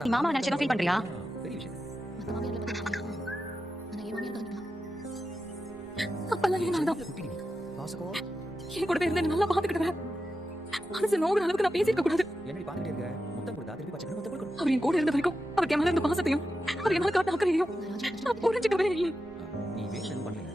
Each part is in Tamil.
நீ மாமா நினைச்சதும் ஃபீல் பண்றியா? பெரிய விஷயம் அப்பெல்லாம் ஏன் நான் என் நல்லா பாத்துக்கிடுவேன் மனசு நோகிற அளவுக்கு நான் பேசியிருக்க கூடாது. இருக்க முத்தம் கொடுத்தா திருப்பி பச்சை முத்தம் கொடுக்கணும் அவர் என் கூட இருந்த வரைக்கும் அவருக்கு என் மேல இருந்த பாசத்தையும் அவர் என் மேல காட்ட அக்கறையையும் நான் புரிஞ்சுக்கவே இல்லை. நீ பண்ணல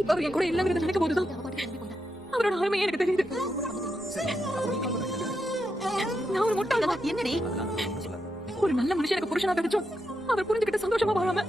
இப்ப அவர் என் கூட இல்லைங்கிறத நினைக்கும் போதுதான் அவரோட அருமை எனக்கு தெரியுது. முட்டாள். என்னடி? ஒரு நல்ல மனுஷன் எனக்கு புருஷனா கிடைச்சும் அவர் புரிஞ்சுக்கிட்டு சந்தோஷமா வாழாம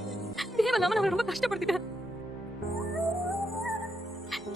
தேவையில்லாம அவரை ரொம்ப கஷ்டப்படுத்திட்டேன்.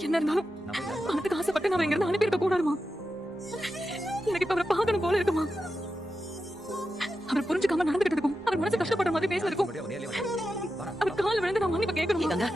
என்ன இருந்தாலும் பணத்துக்கு ஆசைப்பட்டு நான் இங்க இருந்து அனுப்பி இருக்க கூடாதுமா? எனக்கு இப்ப அவரை பார்க்கணும் போல இருக்குமா? அவர் புரிஞ்சுக்காம நடந்துகிட்டதுக்கும் அவர் மனசு கஷ்டப்படுற மாதிரி பேசுறதுக்கும். அவர் கால் விழுந்து நான் மன்னிப்பு கேட்கணுமா?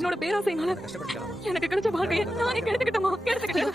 என்னோட பேராசைனால. எனக்கு கிடைச்ச வாழ்க்கையை நானே கெடுத்துக்கிட்டமா கெடுத்துக்கிட்டேன்.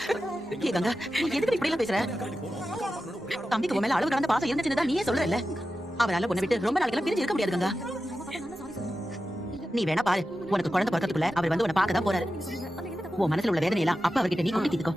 ஏ கங்கா நீ எதுக்கு இப்படி எல்லாம் பேசுற? தம்பிக்கு உன் மேல அளவு கடந்த பாசம் இருந்துச்சுன்னு நீயே சொல்றல அவரால உன்னை விட்டு ரொம்ப நாளைக்கெல்லாம் பிரிஞ்சு இருக்க முடியாது கங்கா. நீ வேணா பாரு உனக்கு குழந்தை பிறக்கறதுக்குள்ள அவர் வந்து உன்னை பார்க்க தான் போறாரு. உன் மனசுல உள்ள வேதனை எல்லாம் அப்ப அவர்கிட்ட நீ கொட்டி தீத்துக்கோ.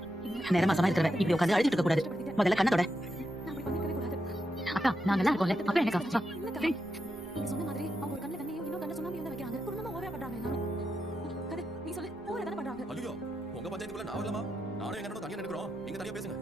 நேர மாசமா இருக்கிறவ இப்படி உட்காந்து அழுதுட்டு இருக்க கூடாது. முதல்ல கண்ணத்தோட அக்கா நாங்கெல்லாம் இருக்கோம்ல அப்புறம் எனக்கா கதை பஞ்சாயத்துக்குள்ள நான் வரலாமா நானும் எங்க தனியா நினைக்கிறோம் நீங்க தனியா பேசுங்க.